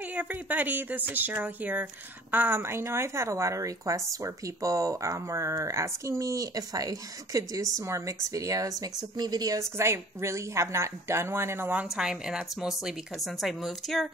Hi everybody, this is Cheryl here. Um, I know I've had a lot of requests where people um, were asking me if I could do some more mix videos, mix with me videos, because I really have not done one in a long time, and that's mostly because since I moved here,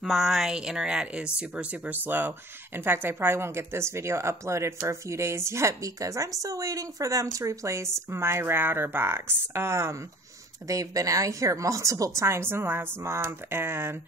my internet is super, super slow. In fact, I probably won't get this video uploaded for a few days yet because I'm still waiting for them to replace my router box. Um, they've been out here multiple times in the last month, and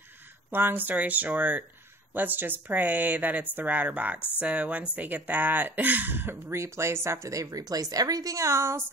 long story short, let's just pray that it's the router box. So once they get that replaced after they've replaced everything else,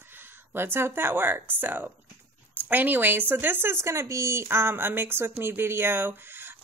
let's hope that works. So anyway, so this is going to be um, a mix with me video.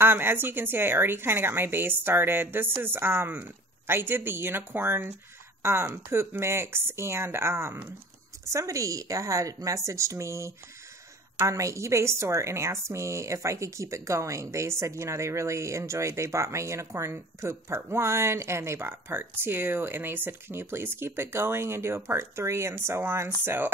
Um, as you can see, I already kind of got my base started. This is, um, I did the unicorn um, poop mix and um, somebody had messaged me on my eBay store and asked me if I could keep it going. They said, you know, they really enjoyed, they bought my unicorn poop part one and they bought part two. And they said, can you please keep it going and do a part three and so on. So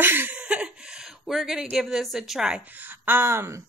we're going to give this a try. Um,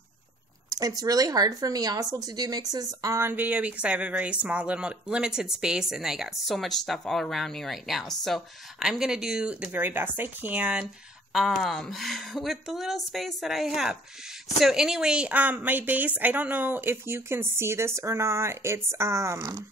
it's really hard for me also to do mixes on video because I have a very small little limited space and I got so much stuff all around me right now. So I'm going to do the very best I can um, with the little space that I have. So anyway, um, my base, I don't know if you can see this or not. It's, um,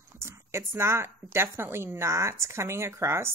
it's not, definitely not coming across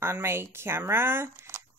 on my camera,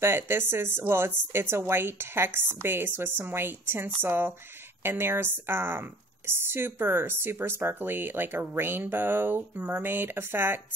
but this is, well, it's, it's a white hex base with some white tinsel and there's, um, super, super sparkly, like a rainbow mermaid effect.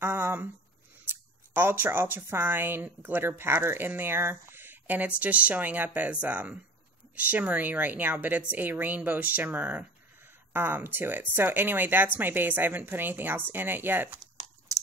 Um, ultra, ultra fine glitter powder in there. And it's just showing up as um, shimmery right now, but it's a rainbow shimmer um, to it. So anyway, that's my base. I haven't put anything else in it yet.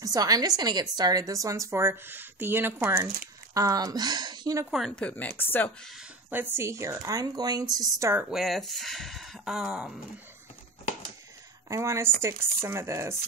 So I'm just going to get started. This one's for the unicorn, um, unicorn poop mix. So let's see here. I'm going to start with, um, I want to stick some of this.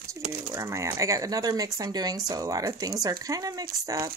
Where am I at? I got another mix I'm doing, so a lot of things are kind of mixed up.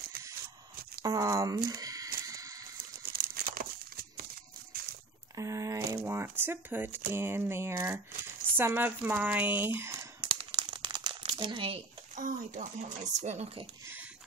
Um, I want to put in there some of my, and I, oh, I don't have my spoon. Okay.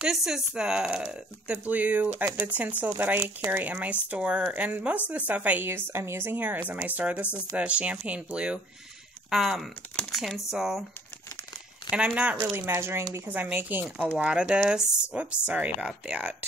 This is the the blue, uh, the tinsel that I carry in my store. And most of the stuff I use, I'm using here is in my store. This is the champagne blue um, tinsel. And I'm not really measuring because I'm making a lot of this. Whoops, sorry about that.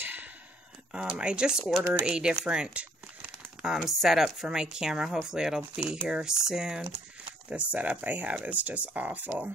Um, I just ordered a different um, setup for my camera. Hopefully it'll be here soon. The setup I have is just awful.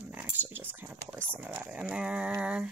I'm actually just kind of pour some of that in there.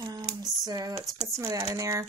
Um, so let's put some of that in there.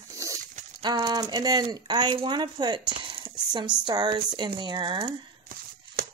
Um, and then I want to put some stars in there.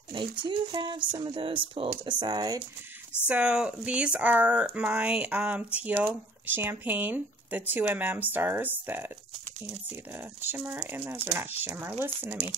And I do have some of those pulled aside. So these are my um, teal champagne, the 2mm stars that you can see the shimmer in those, or not shimmer, listen to me,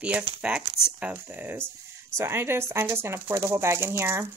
the effect of those. So I just, I'm just going to pour the whole bag in here.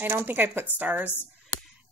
I don't think I put stars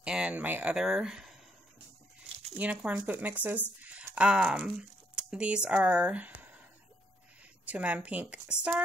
in my other unicorn poop mixes. Um, these are 2mm Pink Star.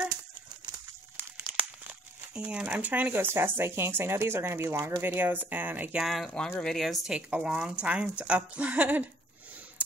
And I'm trying to go as fast as I can because I know these are going to be longer videos. And again, longer videos take a long time to upload.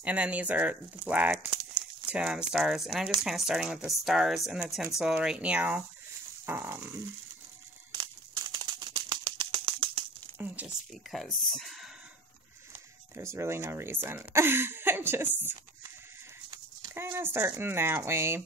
and then these are the black 2M stars. And I'm just kind of starting with the stars and the tinsel right now. Um, just because there's really no reason. I'm just kind of starting that way.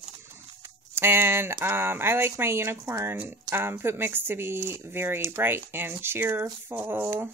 And um, I like my unicorn um, poop mix to be very bright and cheerful.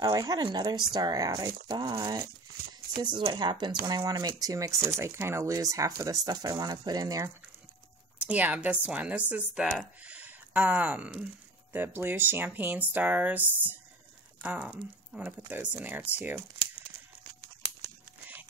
Oh, I had another star out, I thought. So this is what happens when I want to make two mixes. I kind of lose half of the stuff I want to put in there. Yeah, this one. This is the um, the blue champagne stars. Um, I'm going to put those in there too.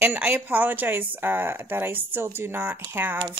And I apologize uh, that I still do not have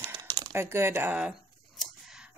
a good uh,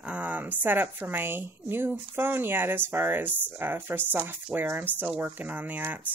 um, setup for my new phone yet as far as uh, for software. I'm still working on that.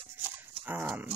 Um,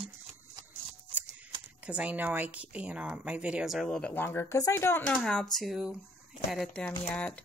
because I know I, you know, my videos are a little bit longer because I don't know how to edit them yet.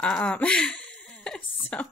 Um, so,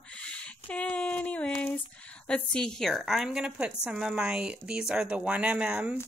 anyways, let's see here. I'm going to put some of my, these are the 1mm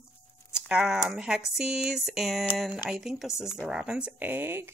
um, hexies, and I think this is the robin's egg.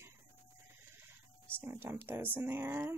Just going to dump those in there.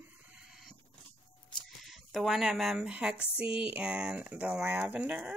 The 1mm hexie and the lavender.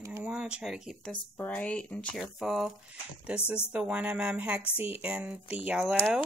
And I want to try to keep this bright and cheerful. This is the 1mm Hexie in the yellow.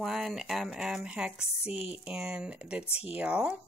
One mm hexie in the teal.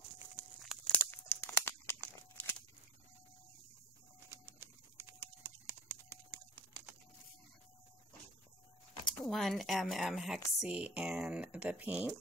One mm hexie in the pink.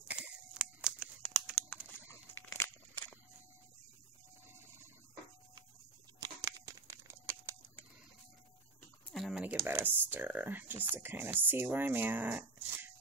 And I'm going to give that a stir just to kind of see where I'm at.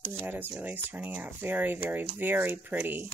That is really turning out very, very, very pretty.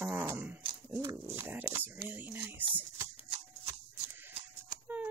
Um, ooh, that is really nice.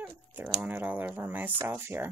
I'm throwing it all over myself here.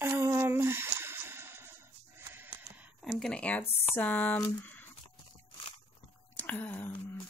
Um, I'm going to add some, um,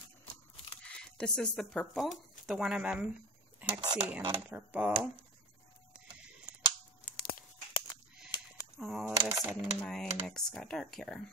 this is the purple, the 1mm Hexie and the purple. All of a sudden my mix got dark here.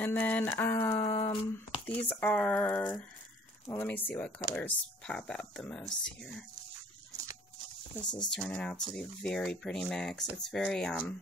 And then um, these are, well, let me see what colors pop out the most here. This is turning out to be a very pretty mix. It's very, um,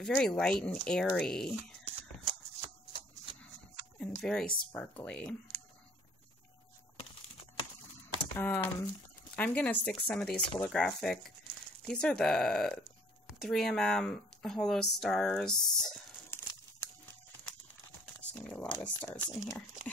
very light and airy and very sparkly. Um, I'm going to stick some of these holographic, these are the 3mm Holo Stars. There's going to be a lot of stars in here.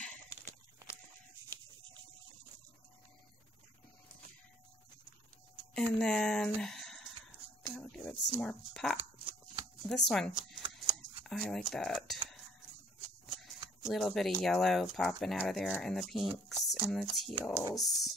And then that'll give it some more pop. This one, I like that little bit of yellow popping out of there and the pinks and the teals.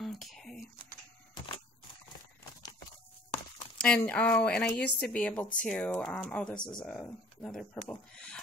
Okay. And, oh, and I used to be able to, um, oh, this is a, another purple.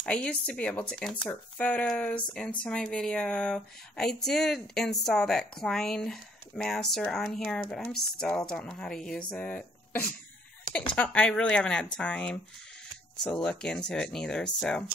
I used to be able to insert photos into my video. I did install that Klein Master on here, but I'm still don't know how to use it. I, don't, I really haven't had time to look into it neither, so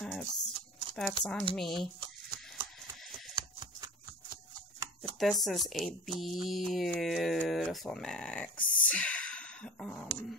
that's, that's on me. But this is a beautiful mix. Um,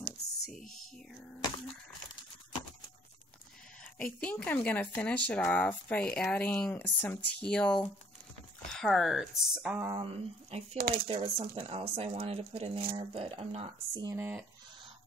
let's see here. I think I'm going to finish it off by adding some teal hearts. Um, I feel like there was something else I wanted to put in there, but I'm not seeing it.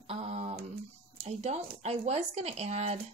Um, I don't, I was going to add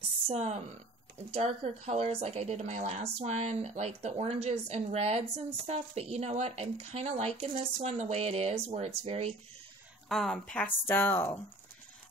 some darker colors like I did in my last one, like the oranges and reds and stuff. But you know what? I'm kind of liking this one the way it is, where it's very um, pastel.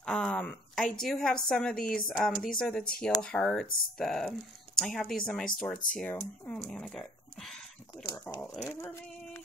Um, I do have some of these. Um, these are the teal hearts. The I have these in my store too. Oh man, I got glitter all over me.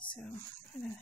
So I'm gonna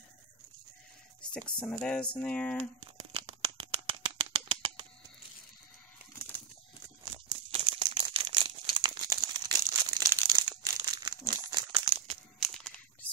stick some of those in there.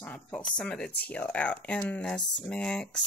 Want to pull some of the teal out in this mix.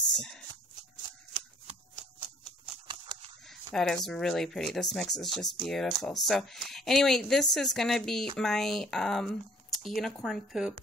That is really pretty. This mix is just beautiful. So anyway, this is going to be my um, Unicorn Poop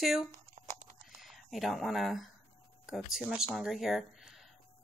2. I don't want to go too much longer here,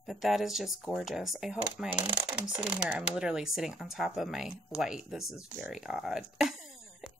but that is just gorgeous. I hope my, I'm sitting here, I'm literally sitting on top of my light. This is very odd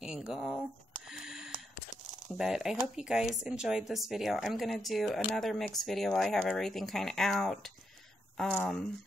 angle. But I hope you guys enjoyed this video. I'm going to do another mix video while I have everything kind of out. Um,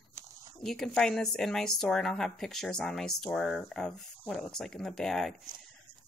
you can find this in my store, and I'll have pictures on my store of what it looks like in the bag.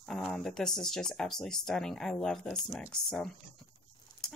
Um, but this is just absolutely stunning. I love this mix. So,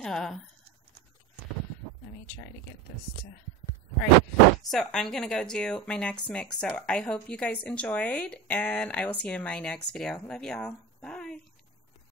uh, let me try to get this to... All right, so I'm going to go do my next mix. So I hope you guys enjoyed, and I will see you in my next video. Love y'all.